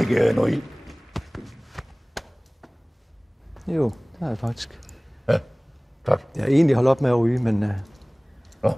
Ikke øh, noget i? Jo, det har jeg faktisk. Ja, tak. Jeg har egentlig holdt op med at ryge, men uh, Nå,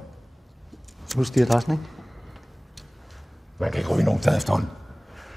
husk de adressen, ikke? man kan ikke ryge nogen steder efterhånden.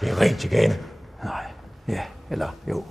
Det er rent chikane. Nej, ja, eller jo.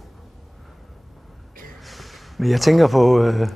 Men jeg tænker på, øh,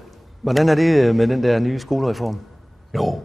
hvordan er det øh, med den der nye skolereform? Jo,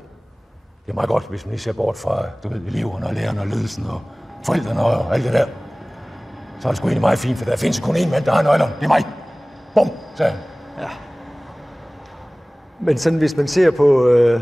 det er meget godt, hvis man lige ser bort fra, du ved, eleverne og lærerne og ledelsen og forældrene og alt det der. Så er det sgu egentlig meget fint, for der findes kun én mand, der har nøglerne. Det er mig. Bum, sagde han. Men sådan, hvis man ser på... Øh,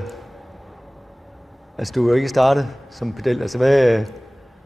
altså, du er jo ikke startet som pedel. Altså, hvad er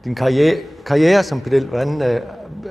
din karriere, karriere som pedel? Hvordan, øh,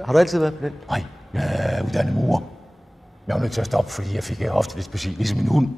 har du altid været pedel? Nej, jeg er uddannet murer. Jeg var nødt til at stoppe, fordi jeg fik hoftedysplasi, ligesom min hund.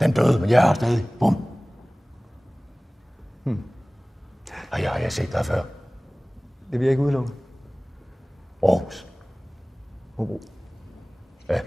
Den døde, men jeg er stadig. Bum. Hmm. Ej, jeg har jeg set dig før. Det vil jeg ikke udelukke. Aarhus. Hobro. Ja,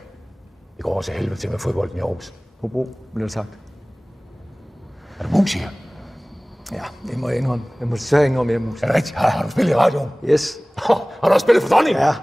det går også helvede til med fodbolden i Aarhus. Hobro, bliver det sagt. Er du mus her? Ja, det må jeg indrømme. Jeg må desværre indrømme, at jeg er mus. Er det rigtigt? Har, har du spillet i radioen? Yes. har du også spillet for dronningen? Ja.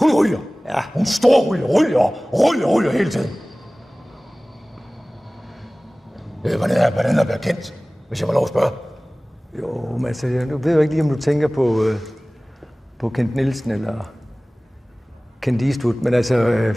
Hun ryger. Ja. Hun stor ryger, ryger, ryger, ryger hele tiden. Jeg ved, hvordan er, hvordan er være kendt, hvis jeg må lov at spørge. Jo, men altså, jeg ved jo ikke lige, om du tænker på, øh, på Kent Nielsen eller Kent Eastwood, men altså, øh,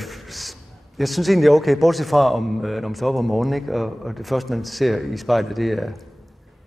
jeg synes egentlig, det er okay, bortset fra, om, øh, når man står op om morgenen, ikke? Og, og det første, man ser i spejlet, det er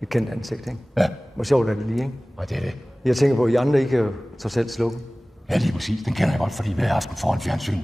et kendt ansigt. Ikke? Ja, Hvor sjovt er det lige, ikke? og det er det. Jeg tænker på, at I andre ikke kan selv slukke. Ja, lige præcis. Den kender jeg godt, fordi hver aften foran fjernsyn,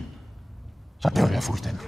så dør jeg fuldstændig.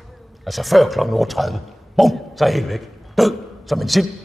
Altså før kl. 38. Bum, så er jeg helt væk. Død, som en sild.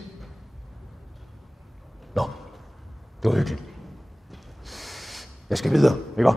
Nå, det var hyggeligt. Jeg skal videre, ikke?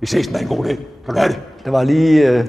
Vi ses, det en god dag. Kan du have det? Det var lige... Øh...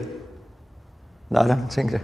Nej, der tænkte jeg.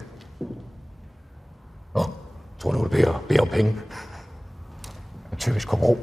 Nå, jeg tror du, du beder, beder om penge? En typisk komro.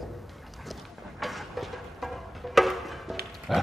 Ja.